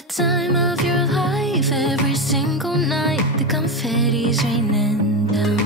the time of your life. Every single night, the confetti's raining down.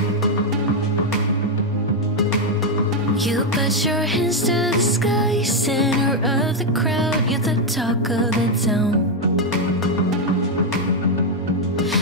You put your hands to the sky, center of the crowd. You're the talk of the town.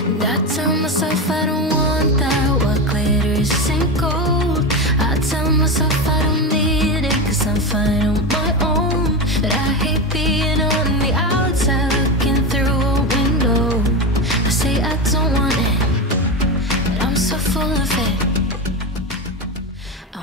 And I tell myself I don't want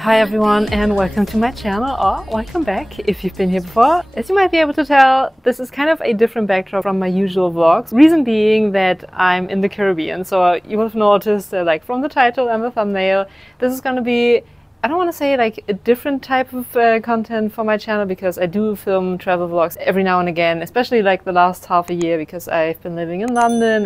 Hi everyone and welcome to my channel or welcome back if you've been here before. As you might be able to tell, this is kind of a different backdrop from my usual vlogs. Reason being that I'm in the Caribbean. So you will have noticed uh, like from the title and the thumbnail, this is going to be I don't want to say like a different type of uh, content for my channel because I do film travel vlogs every now and again, especially like the last half a year because I've been living in London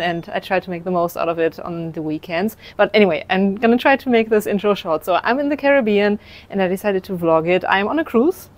and I try to make the most out of it on the weekends. But anyway, I'm gonna try to make this intro short. So I'm in the Caribbean and I decided to vlog it. I'm on a cruise,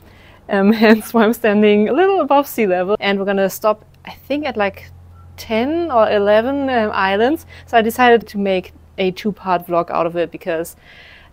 um, hence why I'm standing a little above sea level and we're gonna stop, I think, at like 10 or 11 um, islands. So I decided to make a two part vlog out of it because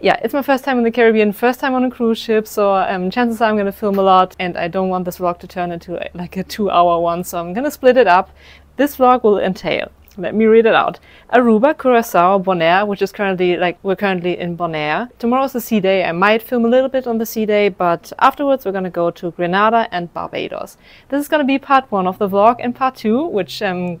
yeah, it's my first time in the Caribbean, first time on a cruise ship, so um, chances are I'm going to film a lot, and I don't want this vlog to turn into like a two-hour one, so I'm going to split it up. This vlog will entail. Let me read it out. Aruba, Curacao, Bonaire, which is currently like we're currently in Bonaire. Tomorrow's the sea day. I might film a little bit on the sea day, but afterwards we're gonna go to Grenada and Barbados. This is gonna be part one of the vlog, and part two, which um,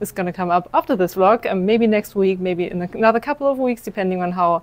is gonna come up after this vlog, um, maybe next week, maybe in another couple of weeks, depending on how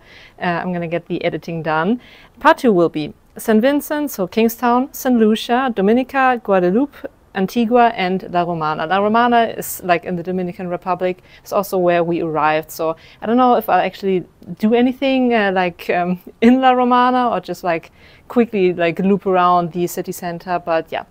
uh, I'm gonna get the editing done. Part two will be St. Vincent, so Kingstown, St. Lucia, Dominica, Guadeloupe, Antigua and La Romana. La Romana is like in the Dominican Republic. It's also where we arrived. So I don't know if I'll actually do anything uh, like um, in La Romana or just like quickly like loop around the city center. But yeah,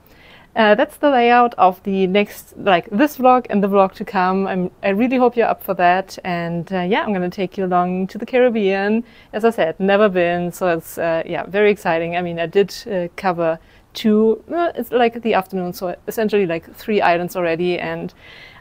uh, that's the layout of the next like this vlog and the vlog to come. I'm, I really hope you're up for that. And uh, yeah, I'm gonna take you along to the Caribbean. As I said, never been, so it's uh, yeah very exciting. I mean, I did uh, cover two uh, it's like the afternoon so essentially like three islands already and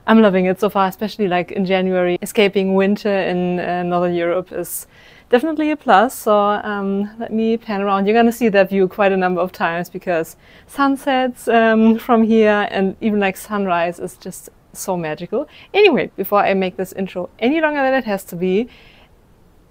i'm loving it so far especially like in january. Escaping winter in uh, northern europe is definitely a plus so um, let me pan around. You're going to see that view quite a number of times because sunsets um, from here and even like sunrise is just so magical. Anyway before i make this intro any longer than it has to be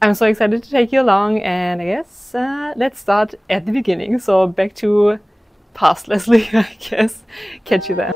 I'm so excited to take you along, and I guess uh, let's start at the beginning. So back to past Lesley, I guess. Catch you there.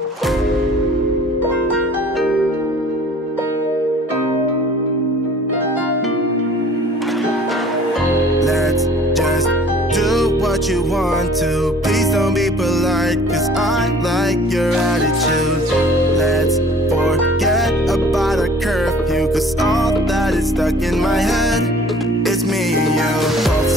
Let's just do what you want to. Please don't be polite, cause I like your attitude. Let's forget about a curfew, cause all that is stuck in my head is me and you. Both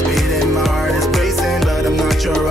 my heart is racing, but I'm not sure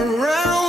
around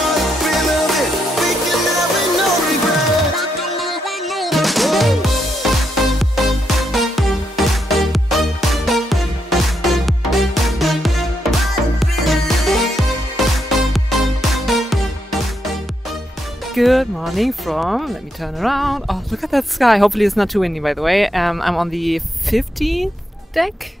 Morning from, let me turn around. Oh, look at that sky. Hopefully it's not too windy, by the way. Um, I'm on the 15th deck,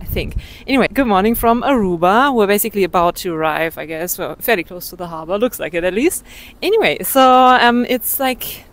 I think. Anyway, good morning from Aruba. We're basically about to arrive, I guess. We're fairly close to the harbor, looks like it at least. Anyway, so um, it's like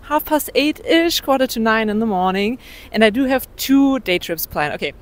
half past eight-ish, quarter to nine in the morning. And I do have two day trips planned. Okay,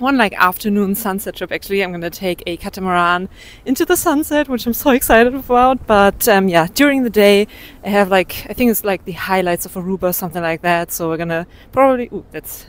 one like afternoon sunset trip actually i'm going to take a catamaran into the sunset which i'm so excited about but um, yeah during the day i have like i think it's like the highlights of aruba something like that so we're gonna probably ooh, that's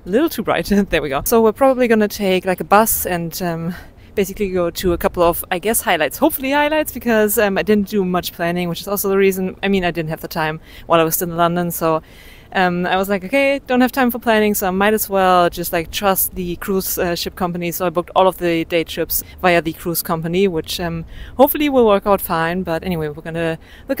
a little too bright. there we go. So we're probably gonna take like a bus and um, basically go to a couple of, I guess, highlights. Hopefully highlights because um, I didn't do much planning, which is also the reason. I mean, I didn't have the time while I was still in London, so. Um, I was like, okay, don't have time for planning, so I might as well just like trust the cruise uh, ship company. So I booked all of the day trips via the cruise company, which um, hopefully will work out fine. But anyway, we're gonna look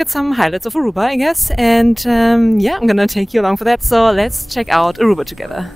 at some highlights of Aruba, I guess, and um, yeah, I'm gonna take you along for that. So let's check out Aruba together.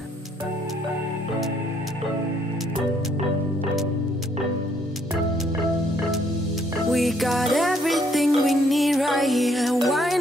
We got everything we need right here. Wine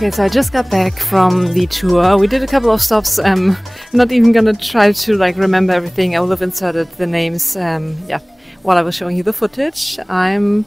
Okay, so I just got back from the tour. We did a couple of stops. Um, not even gonna try to like remember everything. I will have inserted the names. Um, yeah, while I was showing you the footage. I'm,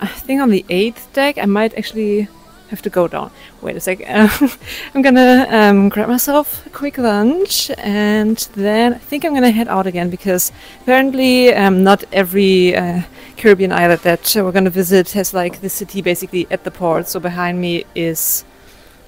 I think on the eighth deck. I might actually have to go down. Wait a sec. I'm gonna um, grab myself a quick lunch and then I think I'm gonna head out again because apparently um, not every uh, Caribbean island that we're gonna visit has like the city basically at the port. So behind me is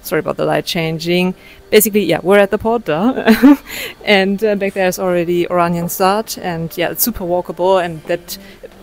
sorry about the light changing. Basically, yeah, we're at the port, duh. and uh, back there is already Oranjestad, and yeah, it's super walkable, and that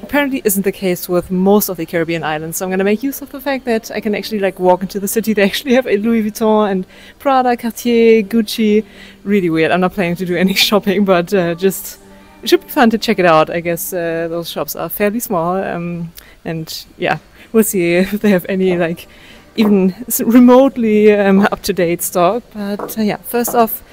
apparently isn't the case with most of the Caribbean islands. So I'm going to make use of the fact that I can actually like walk into the city. They actually have a Louis Vuitton and Prada, Cartier, Gucci. Really weird. I'm not planning to do any shopping, but uh, just it should be fun to check it out. I guess uh, those shops are fairly small, um, and yeah, we'll see if they have any like even remotely um, up to date stock. But uh, yeah, first off,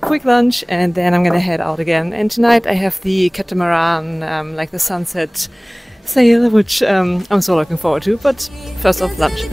quick lunch, and then I'm gonna head out again. And tonight I have the catamaran, um, like the sunset sail, which um, I'm so looking forward to. But first off, lunch.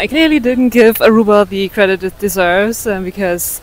I clearly didn't give Aruba the credit it deserves um, because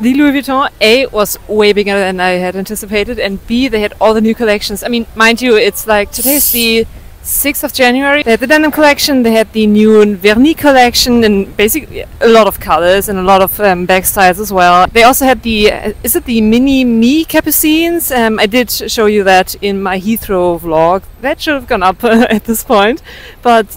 the Louis Vuitton A was way bigger than I had anticipated, and B they had all the new collections. I mean, mind you, it's like today's the 6th of January. They had the denim collection, they had the new Vernis collection, and basically a lot of colors and a lot of um, bag styles as well. They also had the is it the Mini Me capucines? Um, I did show you that in my Heathrow vlog. That should have gone up at this point, but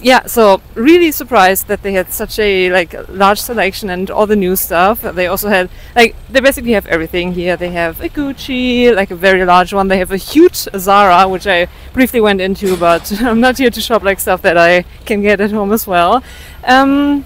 yeah. So really surprised that they had such a like large selection and all the new stuff. They also had like they basically have everything here. They have a Gucci, like a very large one. They have a huge Zara, which I briefly went into, but Not here to shop like stuff that I can get at home as well. Um,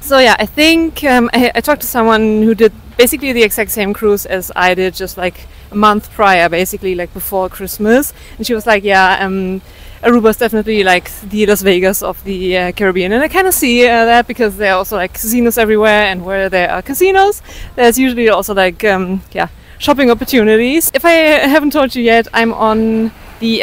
so yeah, I think um, I, I talked to someone who did basically the exact same cruise as I did, just like a month prior, basically like before Christmas, and she was like, "Yeah, um, Aruba is definitely like the Las Vegas of the uh, Caribbean," and I kind of see uh, that because there are also like casinos everywhere, and where there are casinos, there's usually also like um, yeah shopping opportunities. If I haven't told you yet, I'm on the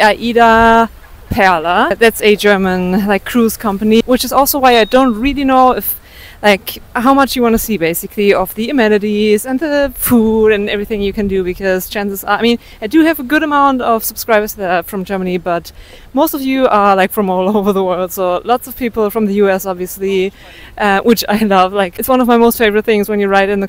AIDA Perla. That's a German like cruise company, which is also why I don't really know if like how much you want to see basically of the amenities and the food and everything you can do because chances are I mean I do have a good amount of subscribers that are from Germany but most of you are like from all over the world so lots of people from the US obviously uh, which I love like it's one of my most favorite things when you write in the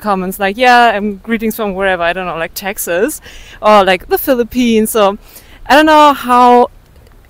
comments like yeah I'm greetings from wherever I don't know like Texas or like the Philippines so I don't know how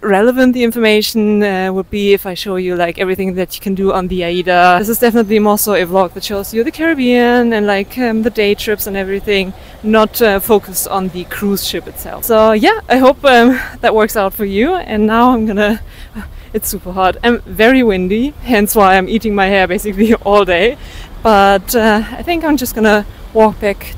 relevant the information uh, would be if I show you like everything that you can do on the AIDA. This is definitely more so a vlog that shows you the Caribbean and like um, the day trips and everything, not uh, focused on the cruise ship itself. So yeah, I hope um, that works out for you. And now I'm gonna. It's super hot and very windy, hence why I'm eating my hair basically all day. But uh, I think I'm just gonna walk back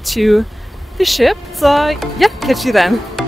to the ship. So yeah, catch you then.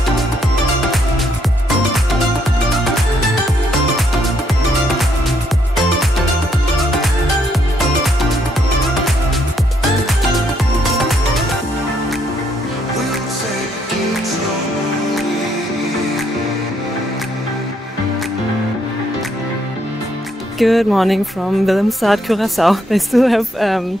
Morning from Willemstad, Curacao. They still have um,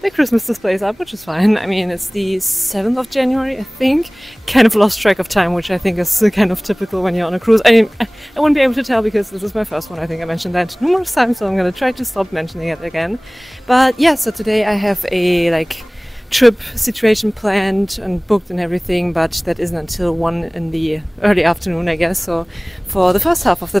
the Christmas displays up, which is fine. I mean, it's the 7th of January, I think. Kind of lost track of time, which I think is kind of typical when you're on a cruise. I mean, I wouldn't be able to tell because this is my first one. I think I mentioned that numerous times, so I'm going to try to stop mentioning it again. But yeah, so today I have a like trip situation planned and booked and everything, but that isn't until one in the early afternoon, I guess. So for the first half of the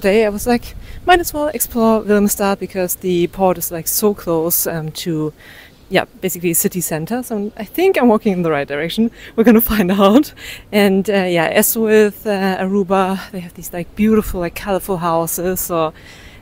day, I was like, might as well explore Willemstad because the port is like so close um, to, yeah, basically city center. So I think I'm walking in the right direction. We're gonna find out. And uh, yeah, as with uh, Aruba, they have these like beautiful, like colorful houses. So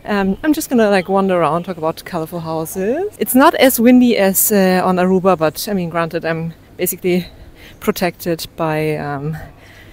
um, I'm just gonna like wander around, talk about colorful houses. It's not as windy as uh, on Aruba, but I mean, granted, I'm basically protected by um,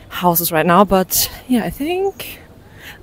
houses right now. But yeah, I think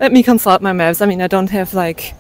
let me consult my maps. I mean, I don't have like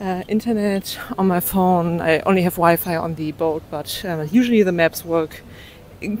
uh, internet on my phone. I only have Wi-Fi on the boat, but uh, usually the maps work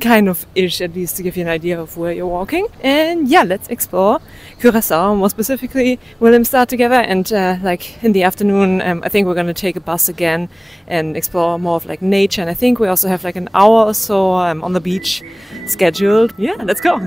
kind of ish at least to give you an idea of where you're walking. And yeah, let's explore Curacao, more specifically Willemstad together. And uh, like in the afternoon, um, I think we're gonna take a bus again and explore more of like nature. And I think we also have like an hour or so um, on the beach scheduled. Yeah, let's go.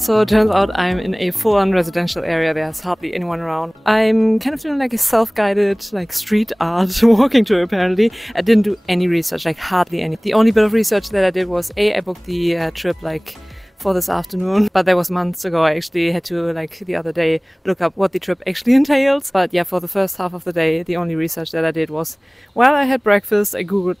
So it turns out I'm in a full-on residential area. There's hardly anyone around. I'm kind of doing like a self-guided like street art walking tour. Apparently, I didn't do any research, like hardly any. The only bit of research that I did was a I booked the uh, trip like for this afternoon, but that was months ago. I actually had to like the other day look up what the trip actually entails. But yeah, for the first half of the day, the only research that I did was while I had breakfast, I googled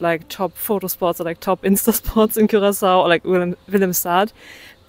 like top photo spots or like top Insta spots in Curacao or like Willem, Willemstad.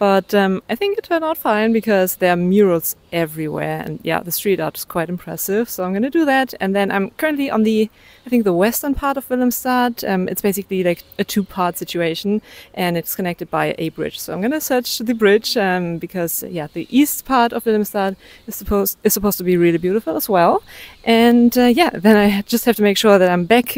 But um, I think it turned out fine because there are murals everywhere, and yeah, the street art is quite impressive. So I'm gonna do that, and then I'm currently on the, I think the western part of Willemstad. Um, it's basically like a two-part situation, and it's connected by a bridge. So I'm gonna search the bridge um, because yeah, the east part of Willemstad is supposed is supposed to be really beautiful as well. And uh, yeah, then I just have to make sure that I'm back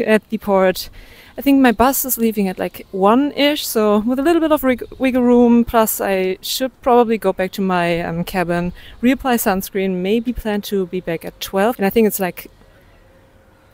at the port. I think my bus is leaving at like one ish, so with a little bit of wiggle room, plus I should probably go back to my um, cabin, reapply sunscreen, maybe plan to be back at 12. And I think it's like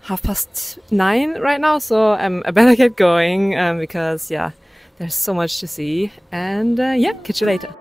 half past nine right now, so um, I better get going um, because, yeah, there's so much to see. And uh, yeah, catch you later.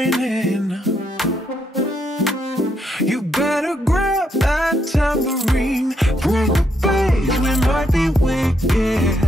Join in. You better grab that tambourine. Bring the bass, we might be wicked.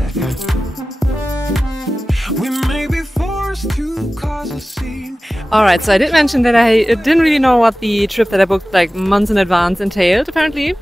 We may be forced to cause a scene. Alright, so I did mention that I didn't really know what the trip that I booked like months in advance entailed. Apparently,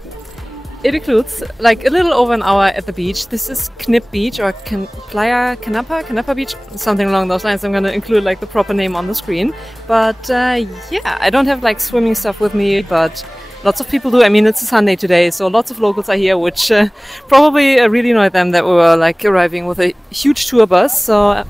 it includes like a little over an hour at the beach. This is Knip Beach or Can- Playa Canapa, Canapa Beach, something along those lines. I'm gonna include like the proper name on the screen. But uh, yeah, I don't have like swimming stuff with me, but lots of people do. I mean, it's a Sunday today, so lots of locals are here, which uh, probably uh, really annoyed them that we were like arriving with a huge tour bus. So uh,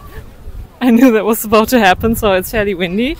I knew that was about to happen, so it's fairly windy.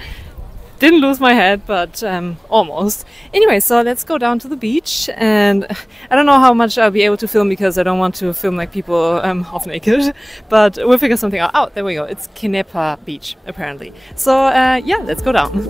Didn't lose my head, but um, almost. Anyway, so let's go down to the beach, and I don't know how much I'll be able to film because I don't want to film like people um, half naked, but we'll figure something out. Oh, there we go. It's Kenepa Beach, apparently. So uh, yeah, let's go down.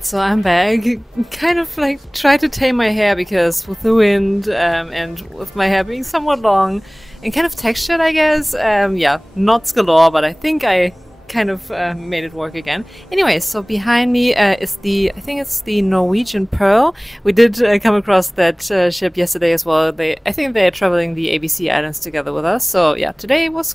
Alright, so I'm back. Kind of like try to tame my hair because with the wind um, and with my hair being somewhat long and kind of textured, I guess. Um, yeah, knots galore, but I think I kind of uh, made it work again. Anyway, so behind me uh, is the, I think it's the Norwegian Pearl. We did uh, come across that uh, ship yesterday as well. They, I think they're traveling the ABC Islands together with us. So yeah, today was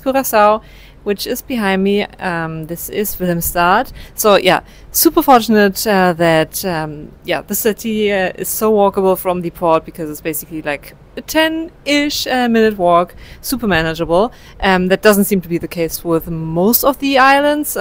Curacao which is behind me. Um, this is Willemstad. So yeah, super fortunate uh, that um, yeah the city uh, is so walkable from the port because it's basically like a 10-ish uh, minute walk, super manageable. Um, that doesn't seem to be the case with most of the islands.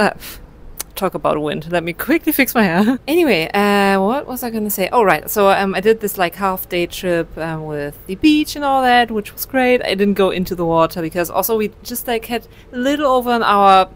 Talk about wind. Let me quickly fix my hair. anyway, uh, what was I gonna say? Oh, right. So um, I did this like half day trip um, with the beach and all that, which was great. I didn't go into the water because also we just like had a little over an hour.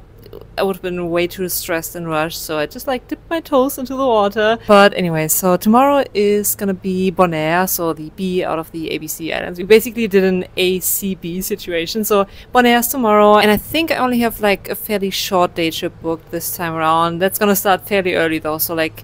I would have been way too stressed and rushed, so I just like dipped my toes into the water. But anyway, so tomorrow is gonna be Bonaire, so the B out of the ABC Islands. We basically did an ACB situation, so Bonaire's tomorrow, and I think I only have like a fairly short day trip booked this time around. That's gonna start fairly early though, so like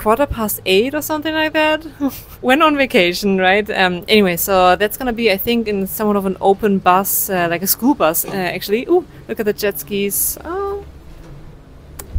quarter past eight or something like that. when on vacation, right? Um, anyway, so that's gonna be, I think, in somewhat of an open bus, uh, like a school bus, uh, actually. Ooh, look at the jet skis. Oh,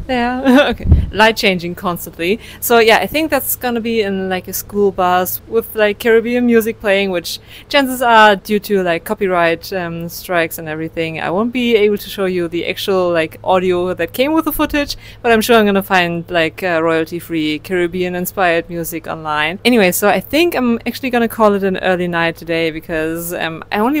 there. okay, light changing constantly. So yeah, I think that's gonna be in like a school bus with like Caribbean music playing, which chances are due to like copyright um, strikes and everything, I won't be able to show you the actual like audio that came with the footage. But I'm sure I'm gonna find like uh, royalty-free Caribbean-inspired music online. Anyway, so I think I'm actually gonna call it an early night today because um, I only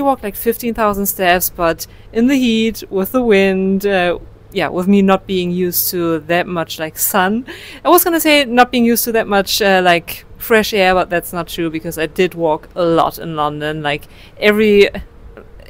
walked like 15,000 steps, but in the heat with the wind. Uh, yeah, with me not being used to that much like sun. I was gonna say not being used to that much uh, like fresh air, but that's not true because I did walk a lot in London. Like every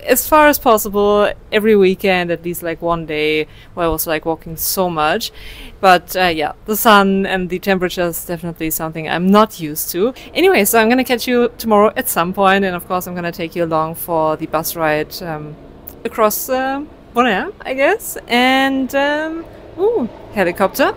as far as possible every weekend at least like one day where I was like walking so much. But uh, yeah, the sun and the temperature is definitely something I'm not used to. Anyway, so I'm gonna catch you tomorrow at some point, and of course I'm gonna take you along for the bus ride um, across uh, Bonaire, I guess. And um, ooh, helicopter.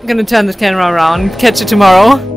I'm gonna turn the camera around. Catch you tomorrow.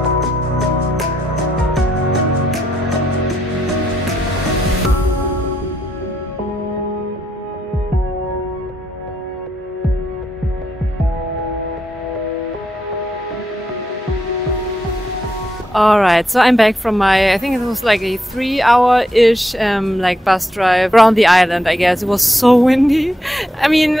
Right, so I'm back from my, I think it was like a three hour ish um, like bus drive around the island, I guess. It was so windy. I mean,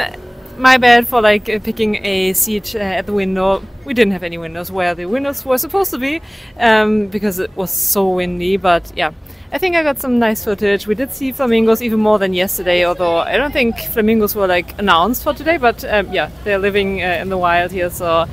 my bad for like uh, picking a seat uh, at the window. We didn't have any windows where the windows were supposed to be um, because it was so windy, but yeah. I think I got some nice footage. We did see flamingos even more than yesterday, although I don't think flamingos were like announced for today, but um, yeah, they're living uh, in the wild here, so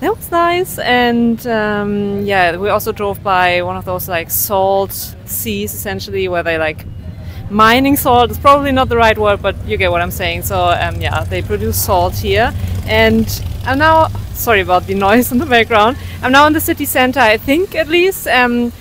that was nice. And um, yeah we also drove by one of those like salt seas essentially where they like mining salt. It's probably not the right word but you get what i'm saying. So um, yeah they produce salt here. And i'm now sorry about the noise in the background. I'm now in the city center i think at least. Um,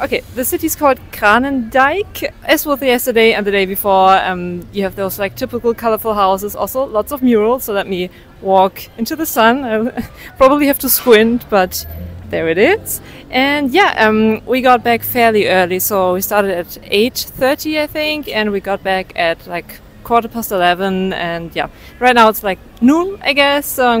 okay the city's called Kralendijk. as with yesterday and the day before um, you have those like typical colorful houses also lots of murals so let me walk into the sun. I probably have to squint, but there it is. And yeah, um, we got back fairly early, so we started at 8.30 I think, and we got back at like quarter past 11 and yeah right now it's like noon i guess so i'm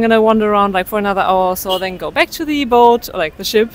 gonna wander around like for another hour or so then go back to the boat or like the ship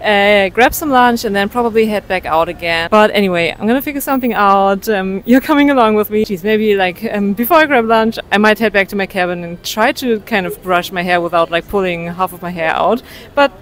uh, grab some lunch and then probably head back out again. But anyway, I'm gonna figure something out. Um, you're coming along with me. Geez, maybe like um, before I grab lunch, I might head back to my cabin and try to kind of brush my hair without like pulling half of my hair out. But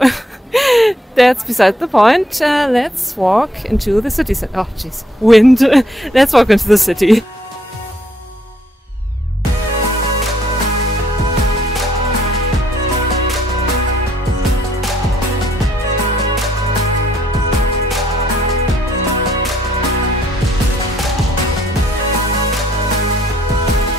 that's beside the point. Uh, let's walk into the city. Oh, jeez, wind. let's walk into the city.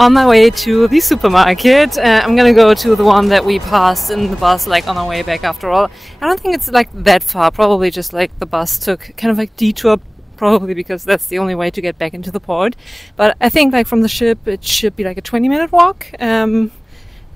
On my way to the supermarket. Uh, I'm gonna go to the one that we passed in the bus, like on our way back. After all, I don't think it's like that far. Probably just like the bus took kind of like detour, probably because that's the only way to get back into the port. But I think like from the ship, it should be like a 20 minute walk. Um,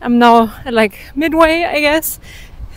I'm now at like midway, I guess.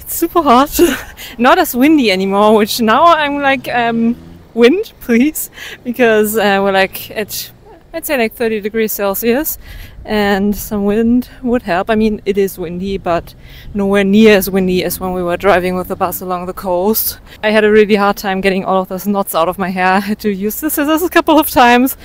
It's super hot, not as windy anymore. Which now I'm like, um, wind, please, because uh, we're like at I'd say like 30 degrees Celsius and some wind would help. I mean, it is windy, but nowhere near as windy as when we were driving with the bus along the coast. I had a really hard time getting all of those knots out of my hair. I had to use the scissors a couple of times.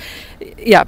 Yeah,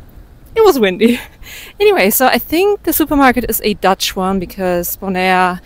it was windy. anyway, so I think the supermarket is a Dutch one because Bonaire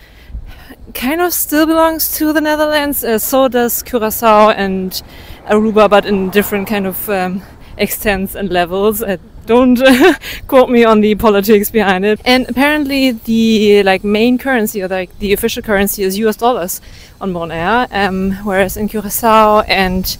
kind of still belongs to the Netherlands. Uh, so does Curacao and Aruba, but in different kind of um, extents and levels. Don't quote me on the politics behind it. And apparently, the like main currency or like the official currency is U.S. dollars on Bonaire, um, whereas in Curacao and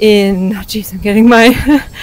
in jeez, I'm getting my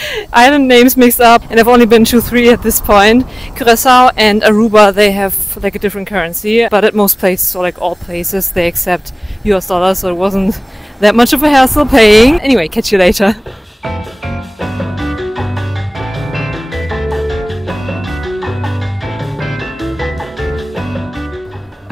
island names mixed up, and I've only been to three at this point. Curacao and Aruba, they have like a different currency, but at most places, or like all places, they accept US dollars, so it wasn't that much of a hassle paying. Anyway, catch you later.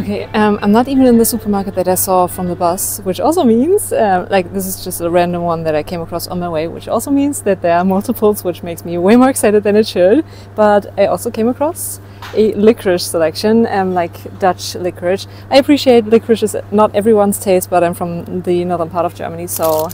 Okay, um, I'm not even in the supermarket that I saw from the bus, which also means, uh, like, this is just a random one that I came across on my way, which also means that there are multiples, which makes me way more excited than it should. But I also came across a licorice selection, um, like Dutch licorice. I appreciate licorice is not everyone's taste, but I'm from the northern part of Germany, so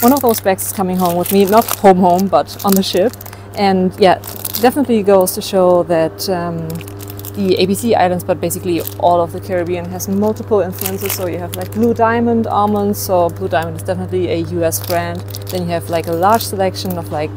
one of those bags is coming home with me, not home home, but on the ship. And yeah, definitely goes to show that. Um, the ABC Islands, but basically all of the Caribbean has multiple influences. So you have like Blue Diamond almonds. So Blue Diamond is definitely a US brand. Then you have like a large selection of like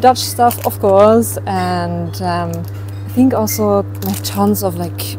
Dutch stuff, of course, and um, I think also like tons of like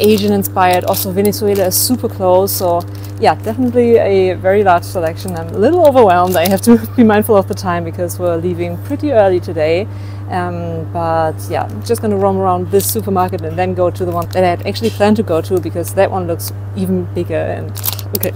Asian inspired. Also Venezuela is super close. So yeah, definitely a very large selection. I'm a little overwhelmed. I have to be mindful of the time because we're leaving pretty early today. Um, but yeah, I'm just gonna roam around this supermarket and then go to the one that I had actually planned to go to because that one looks even bigger and okay.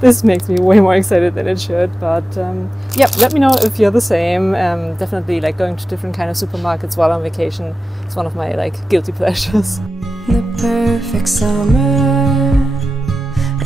This makes me way more excited than it should, but um, yeah, let me know if you're the same. Um, definitely, like going to different kind of supermarkets while on vacation is one of my like guilty pleasures. The perfect summer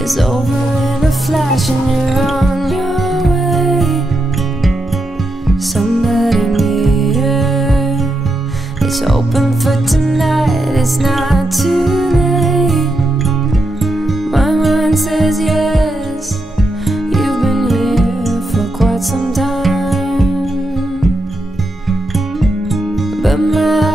is over in a flash, and you're on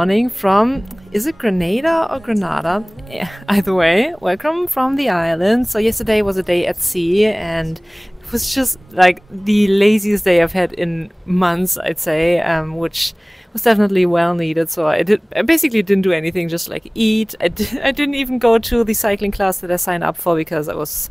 morning from is it Grenada or Granada? Yeah, either way, welcome from the island. So yesterday was a day at sea and it was just like the laziest day I've had in months, I'd say, um, which was definitely well needed. So I did, I basically didn't do anything, just like eat. I, di- I didn't even go to the cycling class that I signed up for because I was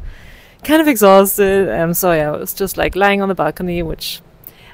kind of exhausted. Um, so yeah, I was just like lying on the balcony, which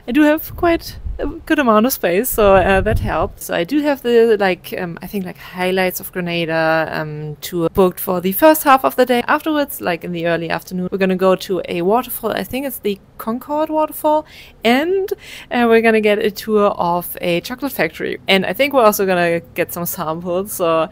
I do have quite a good amount of space, so uh, that helped. So I do have the like um, I think like highlights of Grenada um, tour booked for the first half of the day. Afterwards, like in the early afternoon, we're gonna go to a waterfall. I think it's the Concord waterfall, and uh, we're gonna get a tour of a chocolate factory. And I think we're also gonna get some samples. So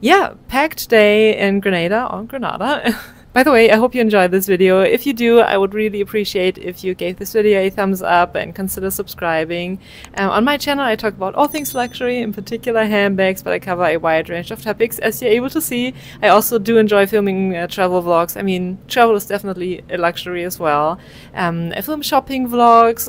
yeah, packed day in Grenada on Granada. By the way, I hope you enjoyed this video. If you do, I would really appreciate if you gave this video a thumbs up and consider subscribing. Um, on my channel, I talk about all things luxury, in particular handbags, but I cover a wide range of topics, as you're able to see. I also do enjoy filming uh, travel vlogs. I mean, travel is definitely a luxury as well. Um, I film shopping vlogs,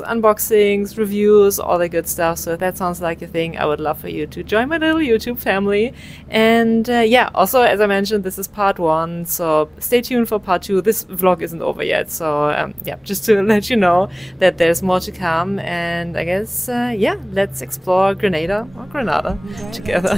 unboxings, reviews, all the good stuff. So if that sounds like a thing, I would love for you to join my little YouTube family. And uh, yeah, also, as I mentioned, this is part one, so stay tuned for part two. This vlog isn't over yet, so um, yeah, just to let you know that there's more to come. And I guess, uh, yeah, let's explore Grenada or Granada together.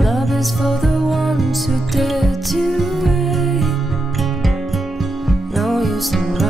Love is for the ones who dare to wait. No use in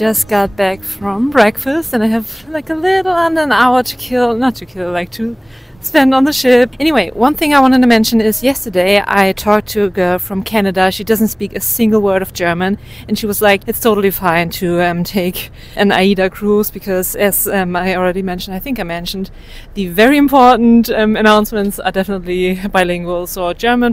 Just got back from breakfast and I have like a little under an hour to kill, not to kill, like to spend on the ship. Anyway, one thing I wanted to mention is yesterday I talked to a girl from Canada. She doesn't speak a single word of German, and she was like, "It's totally fine to um, take an AIDA cruise because, as um, I already mentioned, I think I mentioned, the very important um, announcements are definitely bilingual. So German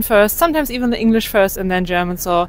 first, sometimes even the English first, and then German. So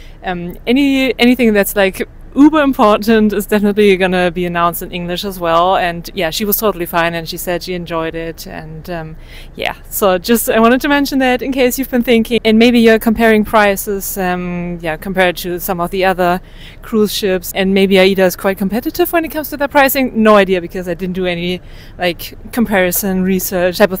um, any anything that's like uber important is definitely gonna be announced in English as well. And yeah, she was totally fine, and she said she enjoyed it. And um, yeah, so just I wanted to mention that in case you've been thinking, and maybe you're comparing prices, um, yeah, compared to some of the other cruise ships, and maybe AIDA is quite competitive when it comes to their pricing. No idea because I didn't do any like comparison research type of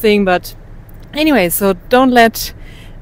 thing. But anyway, so don't let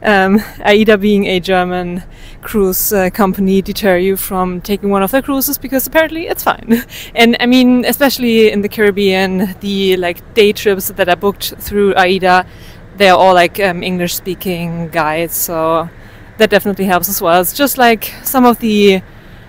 um, AIDA being a German cruise uh, company deter you from taking one of their cruises because apparently it's fine. And I mean, especially in the Caribbean, the like day trips that are booked through AIDA, they're all like um, English speaking guides, so that definitely helps as well. It's just like some of the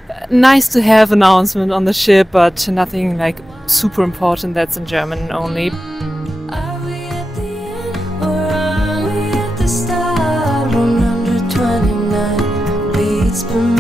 uh, nice to have announcement on the ship, but nothing like super important that's in German only. 129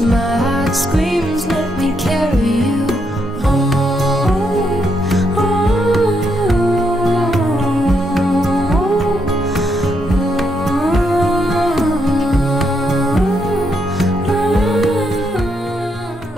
My heart screams, let me carry you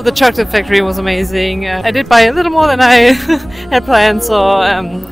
the chocolate factory was amazing. Uh, I did buy a little more than I had planned, so um,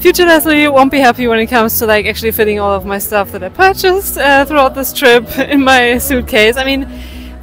future Lesley won't be happy when it comes to like actually fitting all of my stuff that I purchased uh, throughout this trip in my suitcase. I mean,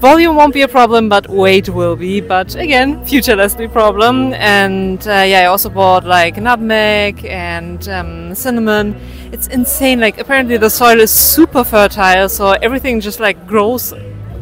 volume won't be a problem, but weight will be. But again, future Lesley problem. And uh, yeah, I also bought like nutmeg and um, cinnamon. It's insane. Like apparently the soil is super fertile, so everything just like grows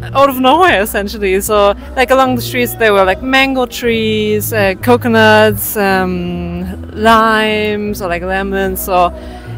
out of nowhere essentially. So like along the streets there were like mango trees, uh, coconuts, um, limes or like lemons. So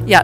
yeah,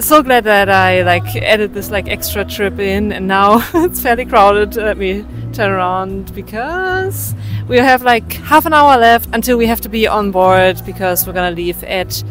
so glad that I like added this like extra trip in, and now it's fairly crowded. Let me turn around because we have like half an hour left until we have to be on board because we're gonna leave at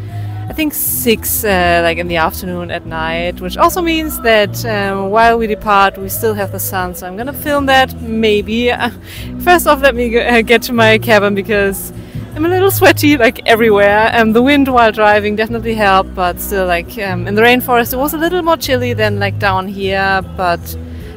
I think six, uh, like in the afternoon at night, which also means that um, while we depart, we still have the sun. So I'm gonna film that maybe. First off, let me uh, get to my cabin because I'm a little sweaty, like everywhere. Um, the wind while driving definitely helped, but still, like um, in the rainforest, it was a little more chilly than like down here. But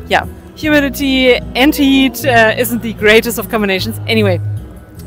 yeah, humidity and heat uh, isn't the greatest of combinations. Anyway,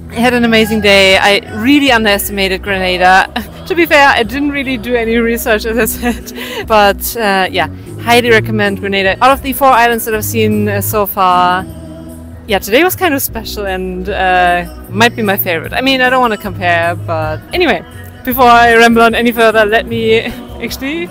I had an amazing day. I really underestimated Grenada. to be fair, I didn't really do any research, as I said. But uh, yeah, highly recommend Grenada. Out of the four islands that I've seen uh, so far, yeah, today was kind of special and uh, might be my favorite. I mean, I don't want to compare, but anyway, before I ramble on any further, let me actually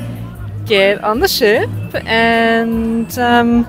get on the ship and. Um,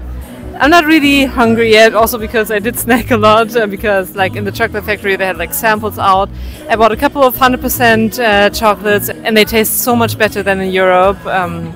I'm not really hungry yet, also because I did snack a lot. Uh, because, like in the chocolate factory, they had like samples out. I bought a couple of hundred percent uh, chocolates, and they taste so much better than in Europe. Um,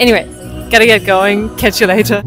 anyway, gotta get going. Catch you later.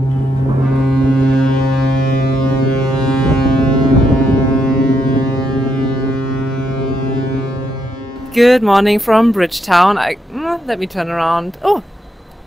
Good morning from Bridgetown. I mm, let me turn around. Oh,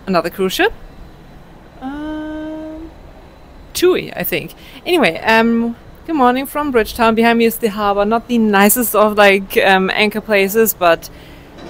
another cruise ship. Um, Tui, I think. Anyway, um, good morning from Bridgetown. Behind me is the harbor. Not the nicest of like um, anchor places, but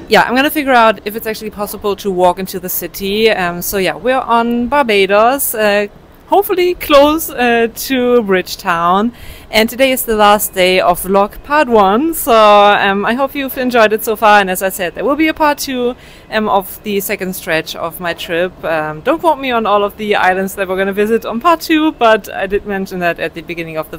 yeah, I'm gonna figure out if it's actually possible to walk into the city. Um, so yeah, we're on Barbados. Uh, hopefully close uh, to Bridgetown. And today is the last day of vlog part one. So um, I hope you've enjoyed it so far. And as I said, there will be a part two um, of the second stretch of my trip. Um, don't quote me on all of the islands that we're going to visit on part two, but I did mention that at the beginning of the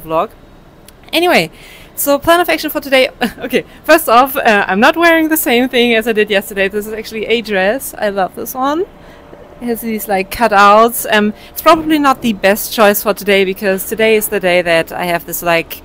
vlog. Anyway, so plan of action for today. okay, first off, uh, I'm not wearing the same thing as I did yesterday. This is actually a dress. I love this one has these like cutouts. Um, it's probably not the best choice for today because today is the day that I have this like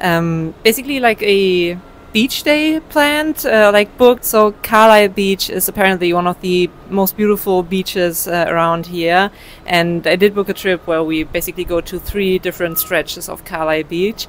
um, basically like a beach day planned, uh, like booked. So Carlisle Beach is apparently one of the most beautiful beaches uh, around here, and I did book a trip where we basically go to three different stretches of Carlisle Beach.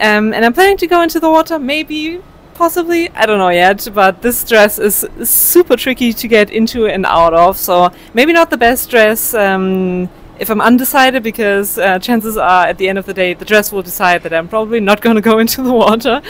Um, and I'm planning to go into the water maybe possibly. I don't know yet, but this dress is super tricky to get into and out of. So maybe not the best dress um, if I'm undecided, because uh, chances are at the end of the day the dress will decide that I'm probably not going to go into the water.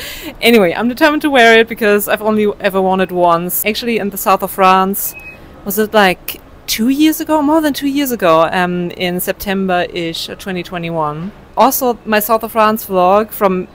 Anyway, I'm determined to wear it because I've only ever worn it once. Actually, in the south of France, was it like two years ago, more than two years ago, um, in September-ish, 2021. Also, my South of France vlog from,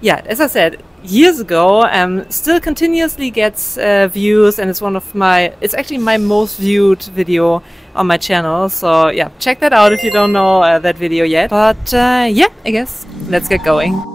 yeah, as I said, years ago um, still continuously gets uh, views and it's one of my it's actually my most viewed video on my channel. So yeah check that out if you don't know uh, that video yet. But uh, yeah i guess let's get going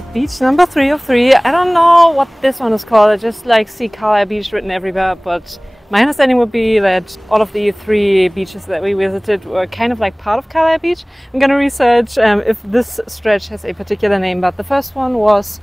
right, beach number three of three. I don't know what this one is called. I just like see Carlisle Beach written everywhere, but my understanding would be that all of the three beaches that we visited were kind of like part of Carlisle Beach. I'm gonna research um, if this stretch has a particular name, but the first one was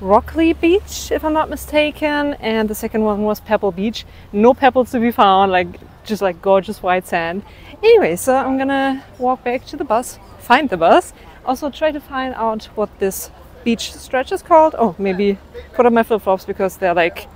Rockley Beach, if I'm not mistaken, and the second one was Pebble Beach. No pebbles to be found, like just like gorgeous white sand. Anyway, so I'm gonna walk back to the bus, find the bus, also try to find out what this beach stretch is called. Oh, maybe put on my flip-flops because they're like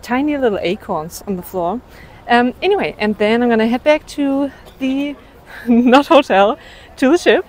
tiny little acorns on the floor. Um, anyway, and then I'm gonna head back to the, not hotel, to the ship.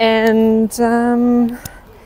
And um,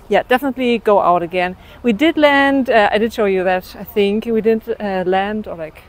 yeah, definitely go out again. We did land, uh, I did show you that, I think. We did uh, land or like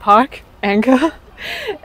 park, anchor,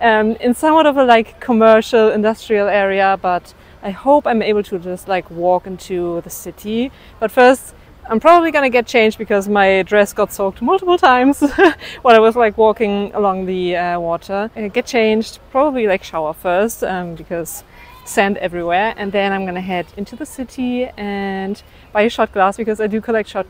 um, in somewhat of a like commercial industrial area, but I hope I'm able to just like walk into the city. But first, I'm probably gonna get changed because my dress got soaked multiple times while I was like walking along the uh, water. Uh, get changed, probably like shower first um, because sand everywhere, and then I'm gonna head into the city and buy a shot glass because I do collect shot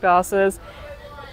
glasses.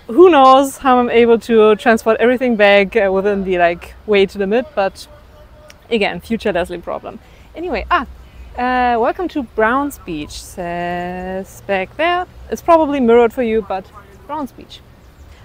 Who knows how I'm able to transport everything back uh, within the like weight limit, but again, future Lesley problem. Anyway, ah, uh, welcome to Browns Beach, says back there. It's probably mirrored for you, but Browns Beach.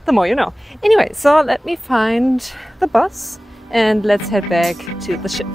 The more you know. Anyway, so let me find the bus and let's head back to the ship.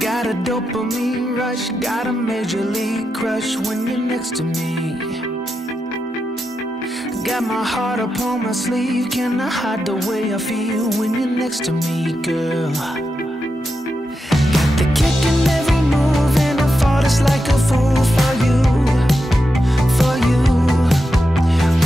Got a dopamine rush, got a major league crush when you're next to me. Got my heart upon my sleeve, can I hide the way I feel when you're next to me, girl? Got the kick in every move, and I fought like a fool for you, for you.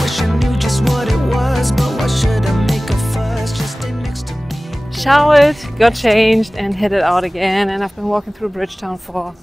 Wish I knew just what it was, but should I make a fuss? Just stay next to me. showered, got changed, and headed out again. And I've been walking through Bridgetown for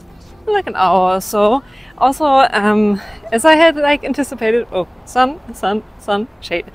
like an hour or so. Also, um, as I had like anticipated, oh, sun, sun, sun, shade.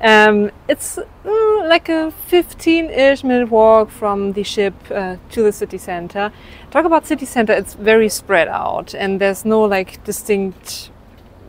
Um, it's mm, like a 15-ish minute walk from the ship uh, to the city center. Talk about city center; it's very spread out, and there's no like distinct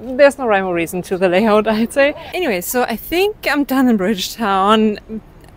there's no rhyme or reason to the layout, I'd say. Anyway, so I think I'm done in Bridgetown.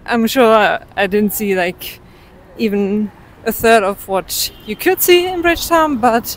I'm sure I didn't see like even a third of what you could see in Bridgetown, but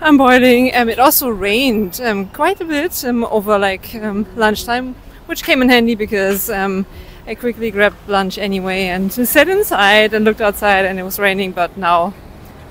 I'm boiling. Um, it also rained um, quite a bit um, over like um, lunchtime, which came in handy because um, I quickly grabbed lunch anyway and sat inside and looked outside and it was raining, but now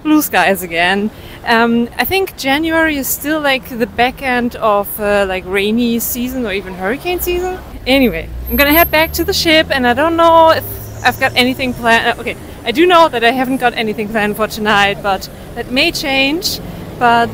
blue skies again. Um, I think January is still like the back end of uh, like rainy season or even hurricane season. Anyway, I'm gonna head back to the ship, and I don't know if I've got anything planned. Okay, I do know that I haven't got anything planned for tonight, but that may change. But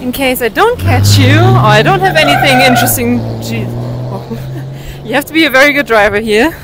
in case I don't catch you or I don't have anything interesting, geez, oh, you have to be a very good driver here.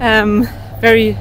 Um, very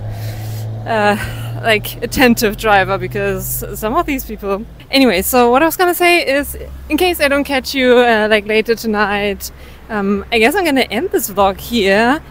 uh, like attentive driver because some of these people. Anyway, so what I was gonna say is, in case I don't catch you uh, like later tonight, um, I guess I'm gonna end this vlog here.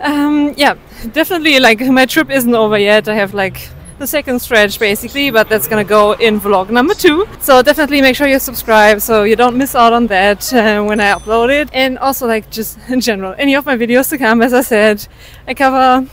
Um, yeah, definitely like my trip isn't over yet. I have like the second stretch basically, but that's gonna go in vlog number two. So definitely make sure you subscribe so you don't miss out on that uh, when I upload it. And also like just in general, any of my videos to come, as I said, I cover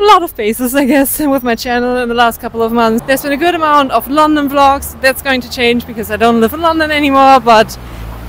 a lot of bases, I guess, with my channel in the last couple of months. There's been a good amount of London vlogs. That's going to change because I don't live in London anymore, but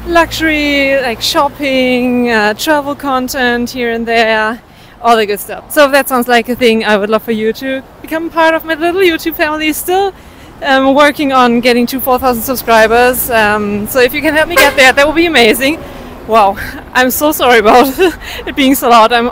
luxury, like shopping, uh, travel content here and there, all the good stuff. So if that sounds like a thing, I would love for you to become part of my little YouTube family. Still um, working on getting to 4,000 subscribers. Um, so if you can help me get there, that would be amazing. Wow, I'm so sorry about it being so loud. I'm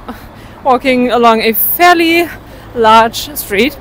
walking along a fairly large street.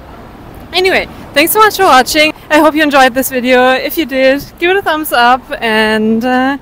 Anyway, thanks so much for watching. I hope you enjoyed this video. If you did, give it a thumbs up and uh,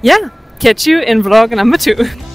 yeah, catch you in vlog number two.